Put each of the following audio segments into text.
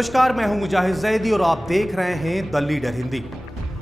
नमस्कार, मैं हूँ मुजाहिद जैदी और आप देख रहे हैं द लीडर हिंदी।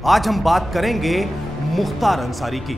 आज हम बात करेंगे मुख्तार अंसारी की,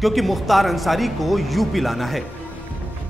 क्योंकि मुख्तार अंसारी को यूपी लाना है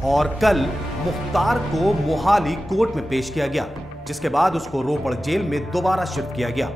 और कल मुख्तार को मोहाली कोर्ट में पेश किया गया, जिसके बाद उसको रोपड़ जेल में दोबारा शिफ्ट किया गया।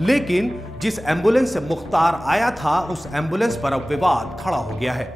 लेकिन जिस एंबुलेंस से मुख्तार आया था, उस एंबुलेंस पर अब विवाद खड़ा हो गया है।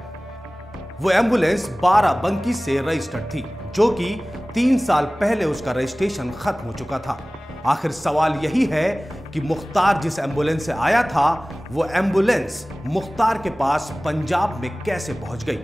वो एंबुलेंस बाराबंकी से रजिस्टर्ड थी, जो कि तीन साल पहले उसका रजिस्ट्रेशन खत्म हो चुका था। आखिर सवाल यही है कि मुख्तार जिस एंबुलेंस से आया था, वो एंबुलेंस मुख्तार के पास पंजाब में कैसे पहुँच गई?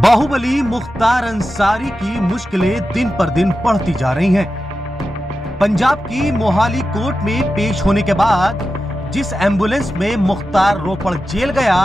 बाहुबली मुख्तार अंसारी की मुश्किलें दिन पर दिन बढ़ती जा रही हैं। पंजाब की मोहाली कोर्ट में पेश होने के बाद जिस एंबुलेंस में मुख्तार रोपड़ जेल गया,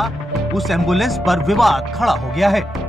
उस एंबुलेंस पर विवाद खड़ा हो गया है।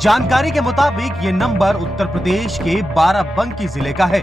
जानकारी के मुताबिक ये नंबर उत्तर प्रदेश के बाराबंकी ज़िले का है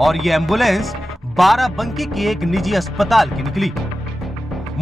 और ये एंबुलेंस बाराबंकी के एक निजी अस्पताल की निकली।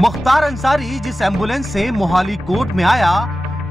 मुख्तार अंसारी जिस एंबुलेंस से मोहाली कोर्ट में आया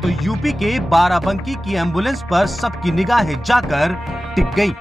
तो यूपी के बाराबंकी की एंबुलेंस पर सबकी निगाहें जाकर टिक गई।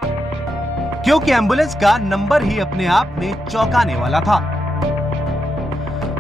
क्योंकि एंबुलेंस का नंबर ही अपने आप में चौंकाने वाला था।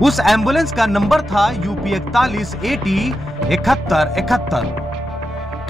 उस एंबुलेंस का नंबर था यूपी इकतालीस एटी इकहत्तर इकहत्तर।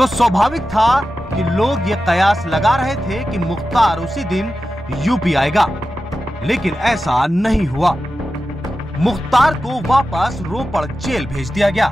तो स्वाभाविक था कि लोग ये कयास लगा रहे थे कि मुख्तार उसी दिन यूपी आएगा। लेकिन ऐसा नहीं हुआ। मुख्तार को वापस रोपड़ जेल भेज दिया गया।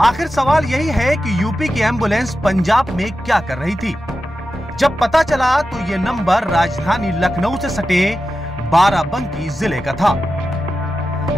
आखिर सवाल यही है कि यूपी की एंबुलेंस पंजाब में क्या कर रही थी? जब पता चला तो ये नंबर राजधानी लखनऊ से सटे बाराबंकी ज़िले का था।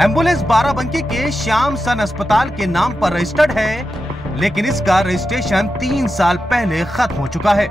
एंबुलेंस बाराबंकी के श्याम सन अस्पताल के नाम पर रजिस्टर्ड है। लेकिन इसका रजिस्ट्रेशन तीन साल पहले खत्म हो चुका है।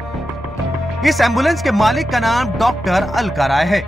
इस एंबुलेंस के मालिक का नाम डॉक्टर अलका राय है।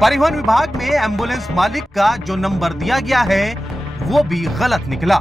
परिवहन विभाग में एंबुलेंस मालिक का जो नंबर दिया गया है, वो भी गलत निकला।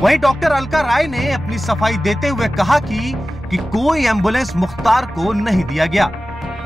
वहीं डॉक्टर अलका राय ने अपनी सफ़ाई देते हुए कहा कि कि कोई एंबुलेंस मुख्तार को नहीं दिया गया,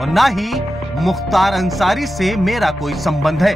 और ना ही मुख्तार अंसारी से मेरा कोई संबंध है।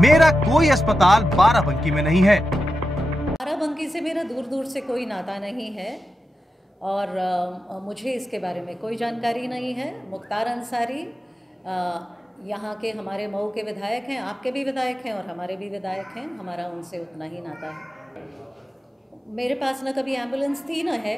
मेरा कोई अस्पताल बाराबंकी में नहीं है। बाराबंकी से मेरा दूर दूर से कोई नाता नहीं है और अ, मुझे इसके बारे में कोई जानकारी नहीं है। मुख्तार अंसारी यहाँ के हमारे मऊ के विधायक हैं आपके भी विधायक हैं और हमारे भी विधायक हैं हमारा उनसे उतना ही नाता है। मेरे पास ना कभी एंबुलेंस थी ना है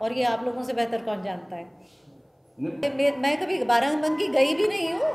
और ये आप लोगों से बेहतर कौन जानता है? मैं, मैं कभी बाराबंकी गई भी नहीं हूँ।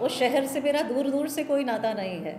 उस शहर से मेरा दूर दूर से कोई नाता नहीं है।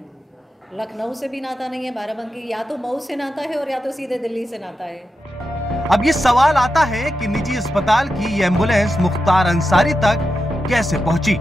लखनऊ से भी नाता नहीं है, बाराबंकी, या तो मऊ से नाता है और या तो सीधे दिल्ली से नाता है। अब ये सवाल आता है कि निजी अस्पताल की ये एंबुलेंस मुख्तार अंसारी तक कैसे पहुँची?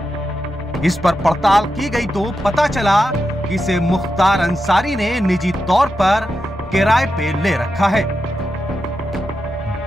इस पर पड़ताल की गई तो पता चला कि इसे मुख्तार अंसारी ने निजी तौर पर किराए पे ले रखा है।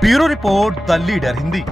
Bureau report, the leader Hindi.